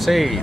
siitä.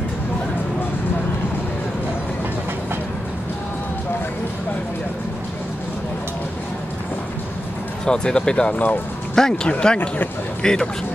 Saat siitä pitää nauhaa. Thank you, thank you. Kiitoksia.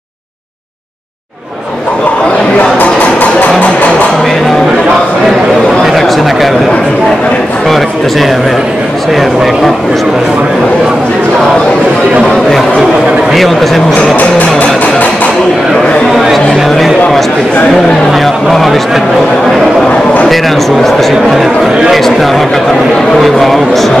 Hakata kuivaa oksaa.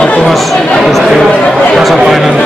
On tuossa, pystyy tasapainon,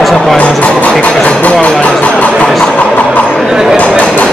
tasapainoisesti pikkasen ruoalla ja sitten taas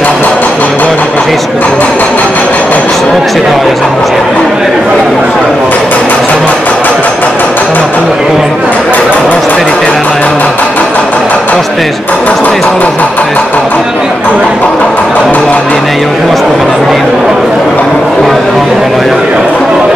täältä tulee voimakas isku, kun oks, oksitaa ja semmosia. Kosteis, kosteisolosuhteissa tuota, ollaan, niin ei ole ruostuminen niin hankala. Ja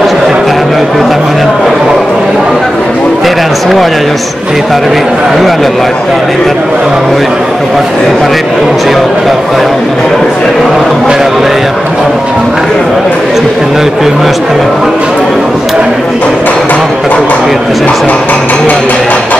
sitten tähän löytyy tämmöinen terän suoja, jos ei tarvi vyölle laittaa, niin tämä voi jopa, jopa reppuun sijoittaa tai auton, auton perälle. Ja sitten löytyy myös tämä nahkatukki, että sen saa vyölle. Ja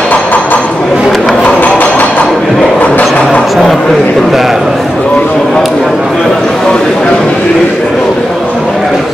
sama, puukko täällä.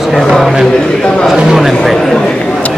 Semmoinen, semmoinen peli.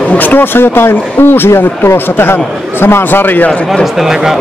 Onko tuossa jotain uusia nyt tulossa tähän samaan sarjaan sitten? Varustelleka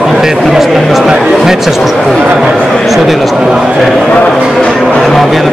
on teettämässä tämmöistä metsästyspuuttua, sotilaspuuttua. Tämä on vielä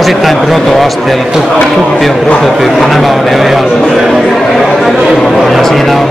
osittain protoasteella, tuppi on prototyyppi, nämä on jo ihan... Ja siinä on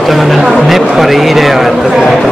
tämmöinen neppari-idea, että tuota,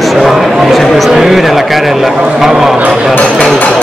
se on, niin se pystyy yhdellä kädellä avaamaan täältä peukua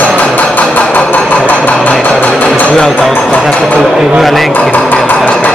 ottamaan, ei tarvitse vyöltä ottaa. Tästä puuttuu hyvä lenkki vielä tästä.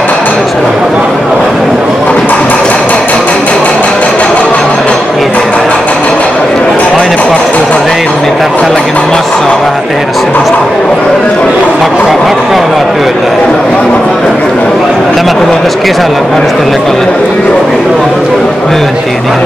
Kesällä varustellekalle myyntiin ihan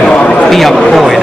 piakkoin.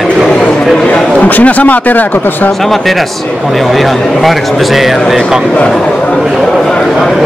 Onko siinä sama terä kuin tässä? Sama teräs on jo ihan 80 CRV2.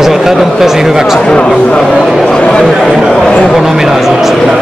Osoittautunut tosi hyväksi puukon, puukon ominaisuuksilla.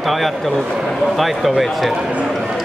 uutta ajattelua taittoveitsi.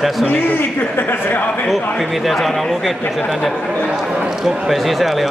Tässä on niinku tuppi, miten saadaan lukittu se tänne tuppeen sisälle. Ja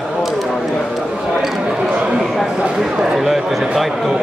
se löytyy, se taittuu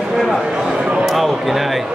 auki näin.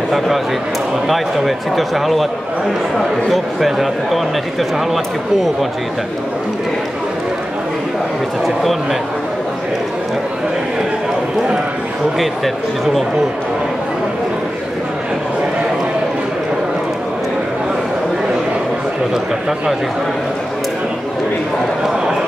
Ja takaisin on taittoveitsi. Sitten jos sä haluat tuppeen, sä tonne. Sitten jos sä haluatkin puukon siitä, pistät se tonne. Ja lukitteet, niin sulla on puukko. Voit ottaa takaisin.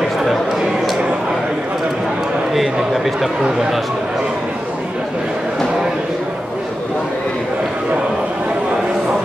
Pistää kiinni ja pistää puukon taskuun.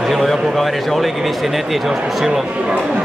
Ja silloin joku kaveri, se olikin vissiin netissä joskus silloin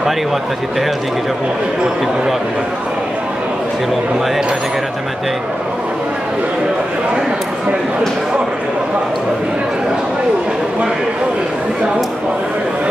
pari vuotta sitten Helsingissä joku otti kuvaa, kun silloin kun mä ensimmäisen kerran tämän tein.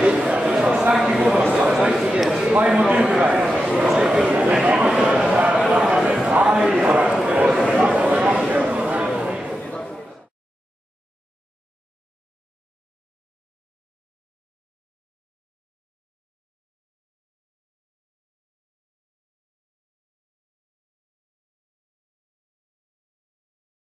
Se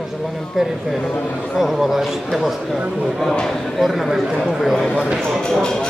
on sellainen perinteinen kauhavalais hevospääpuikko ornamenttikuvion varustettu.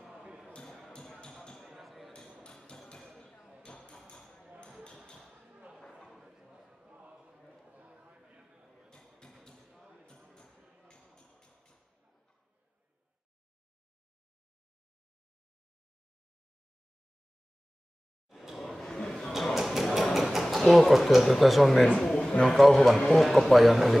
Joita tässä on, niin ne on Kauhavan puukkopajan, eli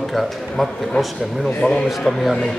Matti Kosken minun valmistamiani.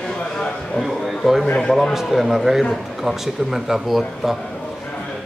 On toiminut valmistajana reilut 20 vuotta.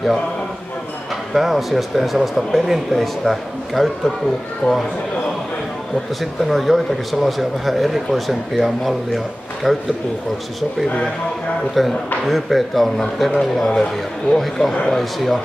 Ja pääasiassa teen sellaista perinteistä käyttöpuukkoa, mutta sitten on joitakin sellaisia vähän erikoisempia mallia käyttöpuukoiksi sopivia, kuten YP-taunan terällä olevia kuohikahvaisia.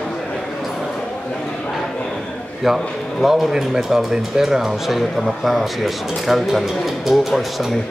Ja Laurin metallin terä on se, jota mä pääasiassa käytän puukoissani.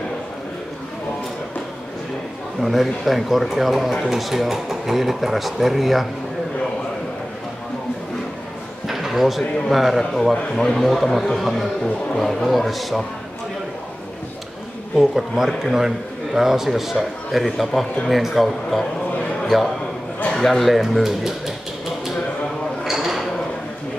Ne on erittäin korkealaatuisia, hiiliterästeriä, Vuosimäärät ovat noin muutama tuhannen puukkoa vuodessa. Puukot markkinoin pääasiassa eri tapahtumien kautta ja jälleen myyjille.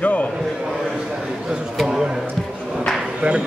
Joo, Tässä on tuommoinen. Tämä nyt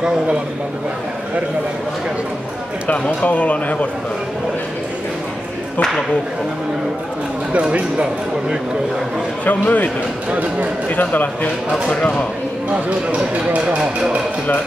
vai härmäläinen vai mikä se on? tämä on kauholainen hevospää. Tuplapuukko. Mitä on hintaa, kun ollaan? Se on myyty. Se. Isäntä lähti hakkoi rahaa. Ah, se on rahaa. Sillä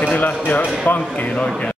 piti lähteä pankkiin oikein